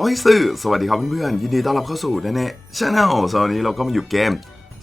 โอ้ยสื่อ สวัสดีครับเพื่อนๆ ยินดีต้อนรับเข้าสู่แน่ๆชาแนลสำหรับวันนี้เราก็มาอยู่เกม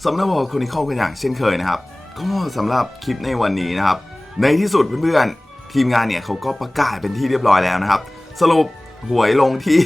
สำนักวอลคนิคอลกันอย่างเช่นเคยนะครับ ก็สำหรับคลิปในวันนี้นะครับ ในที่สุดเพื่อนๆ ทีมงานเนี่ยเขาก็ประกาศเป็นที่เรียบร้อยแล้วนะครับ สรุปหวยลงที่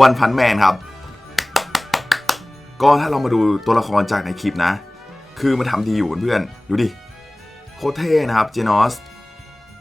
วันพันแมนครับ ก็ถ้าเรามาดูตัวละครจากในคลิปนะ คือมันทำดีอยู่เพื่อนๆ ดูดิ โคเท่นะครับ เจนอส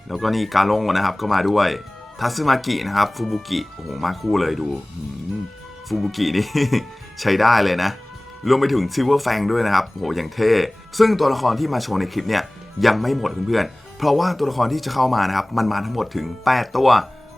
แล้วก็นี่การลงนะครับก็มาด้วย ทัซึมากินะครับฟูบุกิโอ้โหมาคู่เลยดูฟูบุกินี่ใช้ได้เลยนะ รวมไปถึงซิลเวอร์แฟงด้วยนะครับโอ้โหอย่างเท่ ซึ่งตัวละครที่มาโชว์ในคลิปเนี่ยยังไม่หมดเพื่อนๆ เพราะว่าตัวละครที่จะเข้ามานะครับมันมาทั้งหมดถึง 8 ตัว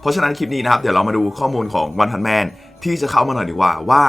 เพราะฉะนั้นคลิปนี้นะครับเดี๋ยวเรามาดูข้อมูลของวันพันแมนที่จะเข้ามาหน่อยดีกว่าว่า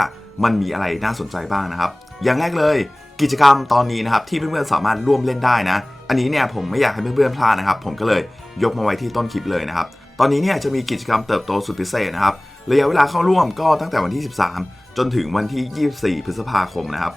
มันมีอะไรน่าสนใจบ้างนะครับ อย่างแรกเลยกิจกรรมตอนนี้นะครับที่เพื่อนๆสามารถร่วมเล่นได้นะ อันนี้เนี่ยผมไม่อยากให้เพื่อนๆพลาดนะครับ ผมก็เลยยกมาไว้ที่ต้นคลิปเลยนะครับ ตอนนี้เนี่ยจะมีกิจกรรมเติบโตสุดพิเศษนะครับระยะเวลาเข้าร่วมก็ตั้งแต่วันที่ 13 จนถึงวันที่ 24 พฤษภาคมนะครับ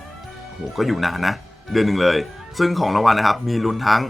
โหก็อยู่นานนะ เดือนหนึ่งเลย ซึ่งของรางวัลนะครับมีลุ้นทั้ง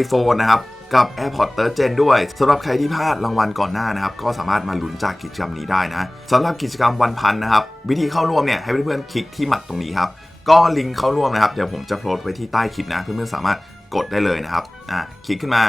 iPhone นะครับกับ AirPods Third Gen ด้วยสำหรับใครที่พลาดรางวัลก่อนหน้านะครับ ก็สามารถมาลุ้นจากกิจกรรมนี้ได้นะสำหรับกิจกรรมวันพันนะครับ วิธีเข้าร่วมเนี่ยให้เพื่อนๆคลิกที่หมัดตรงนี้ครับ ก็ลิงก์เข้าร่วมนะครับ เดี๋ยวผมจะโพสต์ไว้ที่ใต้คลิปนะ เพื่อนๆสามารถกดได้เลยนะครับอ่าคลิกขึ้นมา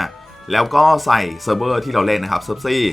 แล้วก็ใส่เซิร์ฟเวอร์ที่เราเล่นนะครับเซิร์ฟซี่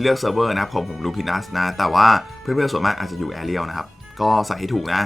เลือกเซิร์ฟเวอร์นะผมผมรูพินัสนะ แต่ว่าเพื่อนๆส่วนมากอาจจะอยู่แอเรียลนะครับ ก็ใส่ให้ถูกนะ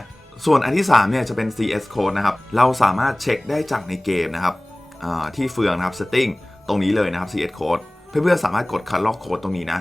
ส่วนอันที่ 3 เนี่ยจะเป็น CS code นะครับ เราสามารถเช็คได้จากในเกมนะครับที่เฟืองนะครับ setting ตรงนี้เลยนะครับ CS code เพื่อนๆสามารถกดคัดลอกโค้ดตรงนี้นะ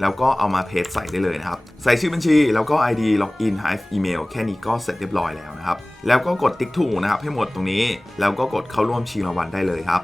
แล้วก็เอามาเพจใส่ได้เลยนะครับ ใส่ชื่อบัญชีแล้วก็ ID login Hive email แค่นี้ก็เสร็จเรียบร้อยแล้วนะครับ แล้วก็กดติ๊กถูกนะครับให้หมดตรงนี้ แล้วก็กดเข้าร่วมชิงรางวัลได้เลยครับ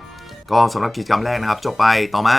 ก็สำหรับกิจกรรมแรกนะครับจบไปต่อมา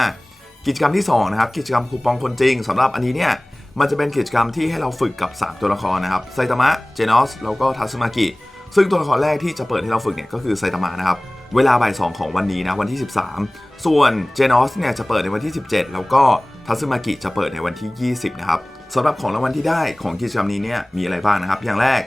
กิจกรรมที่2นะครับกิจกรรมคูปองคนจริงสำหรับอันนี้เนี่ยมันจะเป็นกิจกรรมที่ให้เราฝึกกับ 3 ตัวละครนะครับไซตามะเจนอสแล้วก็ทัสึมากิซึ่งตัวละครแรกที่จะเปิดให้เราฝึกเนี่ยก็คือไซตามะนะครับเวลาบ่าย2ของวันนี้นะวันที่ 13 ส่วนเจนอสเนี่ยจะเปิดในวันที่ 17 แล้วก็ทัสึมากิจะเปิดในวันที่ 20 นะครับสำหรับของรางวัลที่ได้ของกิจกรรมนี้เนี่ยมีอะไรบ้างนะครับ อย่างแรก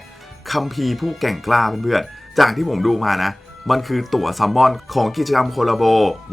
คัมภีร์ผู้แก่งกล้าเพื่อนๆจากที่ผมดูมานะ มันคือตั๋วซัมมอนของกิจกรรมโคลาโบ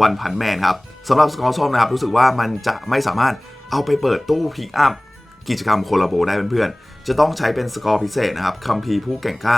วันพันแมนครับสำหรับสกอร์ส้มนะครับรู้สึกว่ามันจะไม่สามารถเอาไปเปิดตู้พิกอัพกิจกรรมโคลาโบได้เพื่อนๆ จะต้องใช้เป็นสกอร์พิเศษนะครับคัมภีร์ผู้แก่งกล้า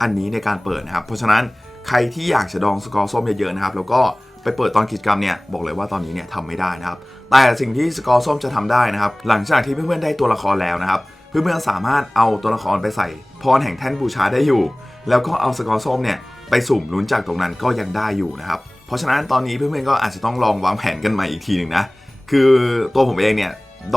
อันนี้ในการเปิดนะครับ เพราะฉะนั้นใครที่อยากจะดองสกอร์ส้มเยอะๆนะครับ แล้วก็ไปเปิดตอนกิจกรรมเนี่ยบอกเลยว่าตอนนี้เนี่ยทำไม่ได้นะครับ แต่สิ่งที่สกอร์ส้มจะทำได้นะครับ หลังจากที่เพื่อนๆได้ตัวละครแล้วนะครับ เพื่อนๆสามารถเอาตัวละครไปใส่พรแห่งแท่นบูชาได้อยู่ แล้วก็เอาสกอร์ส้มเนี่ย ไปสุ่มลุ้นจากตรงนั้นก็ยังได้อยู่นะครับเพราะฉะนั้นตอนนี้เพื่อนๆก็อาจจะต้องลองวางแผนกันใหม่อีกทีหนึ่งนะคือตัวผมเองเนี่ยด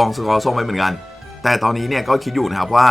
องสกอร์ส้มไว้เหมือนกัน แต่ตอนนี้เนี่ยก็คิดอยู่นะครับว่า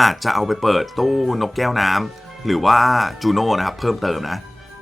อาจจะเอาไปเปิดตู้นกแก้วน้ำหรือว่าจูโน่นะครับเพิ่มเติมนะ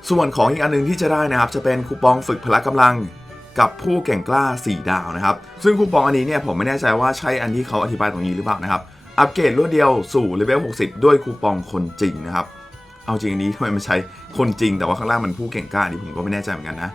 ส่วนของอีกอันหนึงที่จะได้นะครับ จะเป็นคูปองฝึกพละกำลังกับผู้แก่งกล้า 4 ดาวนะครับ ซึ่งคูปองอันนี้เนี่ยผมไม่แน่ใจว่าใช่อันที่เขาอธิบายตรงนี้หรือเปล่านะครับ อัปเกรดรวดเดียวสู่เลเวล 60 ด้วยคูปองคนจริงนะครับ เอาจริงอันนี้ทำไมมันใช้คนจริง แต่ว่าข้างล่างมันผู้เก่งกล้านี่ผมก็ไม่แน่ใจเหมือนกันนะ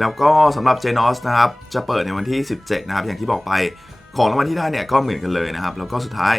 แล้วก็สำหรับเจนอสนะครับ จะเปิดในวันที่ 17 นะครับ อย่างที่บอกไปของรางวัลที่ได้เนี่ยก็เหมือนกันเลยนะครับ แล้วก็สุดท้าย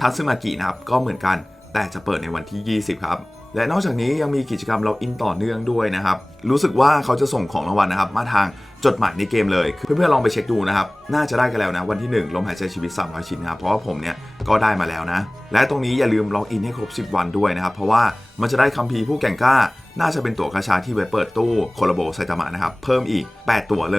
ทัตซึมากินะครับก็เหมือนกันแต่จะเปิดในวันที่ 20 ครับ และนอกจากนี้ยังมีกิจกรรมเราอินต่อเนื่องด้วยนะครับ รู้สึกว่าเขาจะส่งของรางวัลนะครับ มาทางจดหมายในเกมเลย เพื่อนๆลองไปเช็คดูนะครับ น่าจะได้กันแล้วนะ วันที่ 1 ลมหายใจชีวิต 300 ชิ้นนะครับ เพราะว่าผมเนี่ยก็ได้มาแล้วนะ และตรงนี้อย่าลืมล็อกอินให้ครบ 10 วันด้วยนะครับ เพราะว่ามันจะได้คัมภีร์ผู้แก่งกล้า น่าจะเป็นตั๋วกาชาที่ไว้เปิดตู้โคลาโบไซตามะนะครับ เพิ่มอีก 8 ตั๋วเล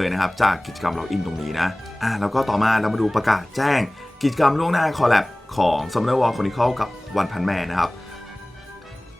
ยนะครับ จากกิจกรรมล็อกอินตรงนี้นะ อ่า แล้วก็ต่อมาเรามาดูประกาศแจ้ง กิจกรรมล่วงหน้าคอลแลบของ Summoner War Chronicle กับวันพันแมนนะครับ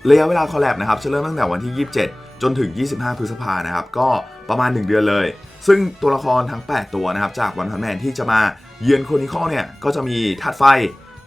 ระยะเวลาคอลแลบนะครับจะเริ่มตั้งแต่วันที่ 27 จนถึง 25 พฤษภานะครับก็ประมาณ 1 เดือนเลย ซึ่งตัวละครทั้ง 8 ตัวนะครับจากวันพันแมนที่จะมาเยือนโคนิคอเนี่ยก็จะมีธาตุไฟ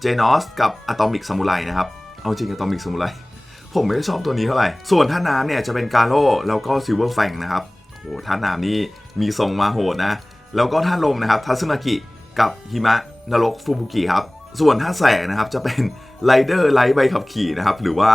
เจนอสกับอะตอมิกซามูไรนะครับเอาจริงอะตอมิกซามูไรผมไม่ได้ชอบตัวนี้เท่าไหร่ ส่วนท่าน้ำเนี่ยจะเป็นกาโร่แล้วก็ซิลเวอร์แฟงนะครับโหท่าน้ำนี่มีทรงมาโหดนะ แล้วก็ท่าลมนะครับทัซึมากิกับหิมะนรกฟูบุกิครับ ส่วนถ้าแสงนะครับจะเป็นไรเดอร์ไลท์ใบขับขี่นะครับหรือว่า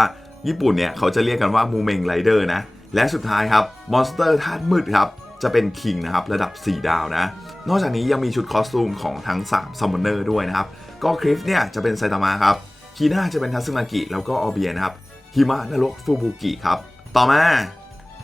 ญี่ปุ่นเนี่ยเขาจะเรียกกันว่ามูเมงไรเดอร์นะ และสุดท้ายครับมอนสเตอร์ธาตุมืดครับ จะเป็นคิงนะครับระดับ 4 ดาวนะ นอกจากนี้ยังมีชุดคอสตูมของทั้ง3ซัมมอนเนอร์ด้วยนะครับ ก็คริฟเนี่ยจะเป็นไซตามะครับคีน่าจะเป็นทัซึมากิแล้วก็ออเบียนะครับหิมะนรกฟูบุกิครับต่อมา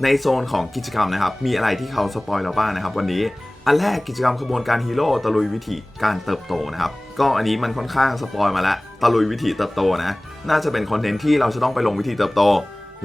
ในโซนของกิจกรรมนะครับ มีอะไรที่เขาสปอยเราบ้างนะครับ วันนี้ อันแรกกิจกรรมขบวนการฮีโร่ตะลุยวิถีการเติบโตนะครับ ก็อันนี้มันค่อนข้างสปอยมาแล้วตะลุยวิถีเติบโตนะ น่าจะเป็นคอนเทนต์ที่เราจะต้องไปลงวิธีเติบโต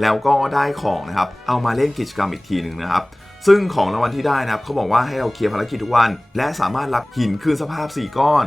แล้วก็ได้ของนะครับ เอามาเล่นกิจกรรมอีกทีหนึ่งนะครับ ซึ่งของรางวัลที่ได้นะครับเขาบอกว่าให้เราเคลียร์ภารกิจทุกวัน และสามารถรับหินคืนสภาพ 4 ก้อน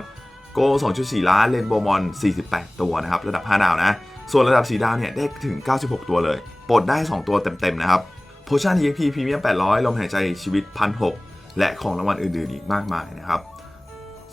โก 2.4 ล้านเลนโบมอน 48 ตัวนะครับระดับ 5 ดาวนะ ส่วนระดับ 4 ดาวเนี่ยได้ถึง 96 ตัวเลยปลดได้ 2 ตัวเต็มๆนะครับโพชั่น EXP พรีเมียม800ลมหายใจชีวิต1,600 และของรางวัลอื่นๆอีกมากมายนะครับ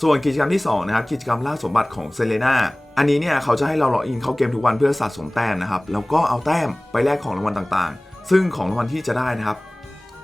ส่วนกิจกรรมที่2นะครับกิจกรรมล่าสมบัติของเซเลนาอันนี้เนี่ยเขาจะให้เราล็อกอินเข้าเกมทุกวันเพื่อสะสมแต้มนะครับแล้วก็เอาแต้มไปแลกของรางวัลต่างๆ ซึ่งของรางวัลที่จะได้นะครับ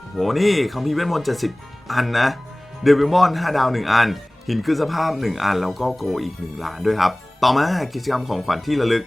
โหนี่คัมภีร์เวทมนต์70 อันนะเดวิลมอน5ดาว 1 อัน หินขึ้นสภาพ 1 อัน แล้วก็โกอีก 1 ล้านด้วยครับ ต่อมากิจกรรมของขวัญที่ระลึก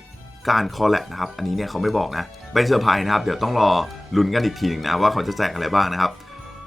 การคอลแลบนะครับ อันนี้เนี่ยเขาไม่บอกนะเป็นเซอร์ไพรส์นะครับ เดี๋ยวต้องรอลุ้นกันอีกทีหนึ่งนะว่าเขาจะแจกอะไรบ้างนะครับ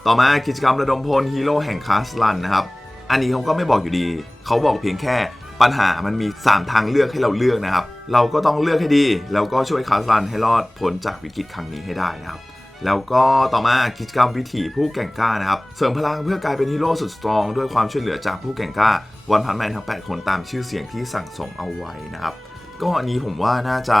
ต่อมากิจกรรมระดมพลฮีโร่แห่งคาสลันนะครับ อันนี้เขาก็ไม่บอกอยู่ดี เขาบอกเพียงแค่ปัญหามันมี 3 ทางเลือกให้เราเลือกนะครับ เราก็ต้องเลือกให้ดี แล้วก็ช่วยคาสลันให้รอดพ้นจากวิกฤตครั้งนี้ให้ได้นะครับ แล้วก็ต่อมากิจกรรมวิถีผู้แก่งกล้านะครับ เสริมพลังเพื่อกลายเป็นฮีโร่สุดสตรองด้วยความช่วยเหลือจากผู้แก่งกล้า วันพันแมนทั้ง 8 คนตามชื่อเสียงที่สั่งสมเอาไว้นะครับ ก็อันนี้ผมว่าน่าจะ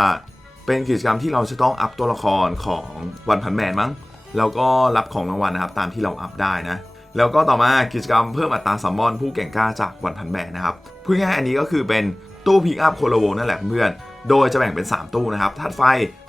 เป็นกิจกรรมที่เราจะต้องอัพตัวละครของวันพันแมนมั้ง แล้วก็รับของรางวัลนะครับตามที่เราอัพได้นะแล้วก็ต่อมากิจกรรมเพิ่มอัตราซัมมอนผู้แก่งกล้าจากวันพันแมนะครับพูดง่ายอันนี้ก็คือเป็นตู้พิกอัพโคโลโวนั่นแหละเพื่อนโดยจะแบ่งเป็น 3 ตู้นะครับธาตุไฟ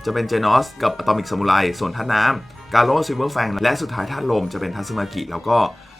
จะเป็นเจนอสกับอะตอมิกซามูไรส่วนธาตุน้ำกาโรซิเวอร์แฟงและสุดท้ายธาตุลมจะเป็นทัซึมากิแล้วก็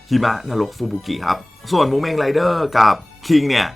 ฮิมะนรกฟูบุกิครับ ส่วนมูเมงไรเดอร์กับคิงเนี่ย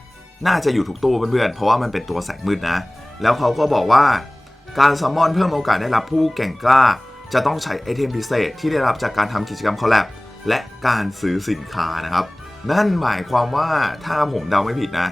น่าจะอยู่ทุกตู้เพื่อนๆ เพราะว่ามันเป็นตัวแสงมืดนะ แล้วเขาก็บอกว่าการซัมมอนเพิ่มโอกาสได้รับผู้แก่งกล้า จะต้องใช้ไอเทมพิเศษที่ได้รับจากการทำกิจกรรมคอลแลบและการซื้อสินค้านะครับ นั่นหมายความว่าถ้าผมเดาไม่ผิดนะ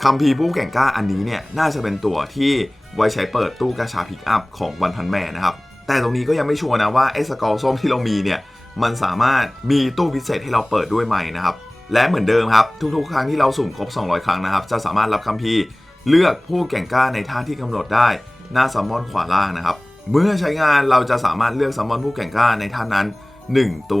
คัมภีผู้แก่งกล้าอันนี้เนี่ยน่าจะเป็นตัวที่ไว้ใช้เปิดตู้กาชาพิกอัพของวันพันแม่นะครับ แต่ตรงนี้ก็ยังไม่ชัวร์นะว่าไอ้สกอร์ส้มที่เรามีเนี่ยมันสามารถมีตู้พิเศษให้เราเปิดด้วยไหมนะครับ และเหมือนเดิมครับ ทุกๆ ครั้งที่เราสุ่มครบ 200 ครั้งนะครับ จะสามารถรับคัมภีร์เลือกผู้แก่งกล้าในท่าที่กำหนดได้ หน้าซัมมอนขวาล่างนะครับ เมื่อใช้งานเราจะสามารถเลือกซัมมอนผู้แก่งกล้าในท่านั้น 1 ตั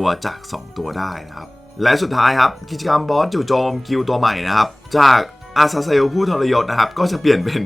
วจาก 2 ตัวได้นะครับ และสุดท้ายครับ กิจกรรมบอสจู่โจมกิลตัวใหม่นะครับ จากอาซาเซลผู้ทรยศนะครับ ก็จะเปลี่ยนเป็น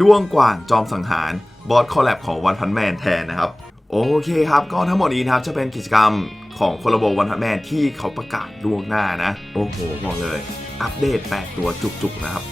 ด้วงกว่างจอมสังหารบอสคอลแลบของวันพันแมนแทนนะครับ โอเคครับ ก็ทั้งหมดนี้นะครับจะเป็นกิจกรรมของคนระบบวันพันแมนที่เขาประกาศล่วงหน้านะ โอ้โหบอกเลย อัปเดต 8 ตัวจุกๆนะครับ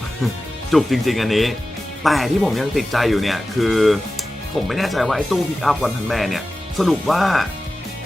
จุกจริง ๆ อันนี้ แต่ที่ผมยังติดใจอยู่เนี่ยคือ ผมไม่แน่ใจว่าไอ้ตู้พิกอัพวันพันแมนเนี่ย สรุปว่า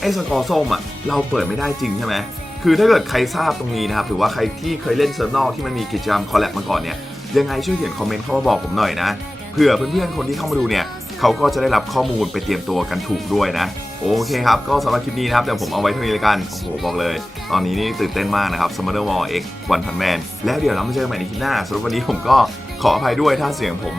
ไอ้สกอร์ส้มอะเราเปิดไม่ได้จริงใช่ไหมคือถ้าเกิดใครทราบตรงนี้นะครับ หรือว่าใครที่เคยเล่นเซิร์ฟนอกที่มันมีกิจกรรมคอลแลบมาก่อนเนี่ยยังไงช่วยเขียนคอมเมนต์เข้ามาบอกผมหน่อยนะเผื่อเพื่อนๆคนที่เข้ามาดูเนี่ยเขาก็จะได้รับข้อมูลไปเตรียมตัวกันถูกด้วยนะ โอเคครับ ก็สำหรับคลิปนี้นะครับ เดี๋ยวผมเอาไว้เท่านี้เลยกัน โอ้โห บอกเลย ตอนนี้นี่ตื่นเต้นมากนะครับ Summer War X วันพันแมนแล้วเดี๋ยวเรามาเจอกันใหม่ในคลิปหน้าสำหรับวันนี้ผมก็ขออภัยด้วยถ้าเสียงผม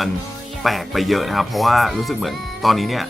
มัน แปลกไปเยอะนะครับ เพราะว่ารู้สึกเหมือนตอนนี้เนี่ย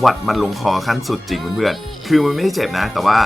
หวัดมันลงคอขั้นสุดจริงเพื่อนๆคือมันไม่ได้เจ็บนะ แต่ว่า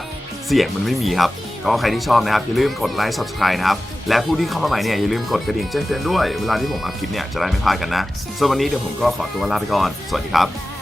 เสียงมันไม่มีครับ ก็ใครที่ชอบนะครับอย่าลืมกดไลค์ subscribe นะครับ และผู้ที่เข้ามาใหม่เนี่ยอย่าลืมกดกระดิ่งแจ้งเตือนด้วย เวลาที่ผมอัพคลิปเนี่ยจะได้ไม่พลาดกันนะส่วนวันนี้เดี๋ยวผมก็ขอตัวลาไปก่อน สวัสดีครับ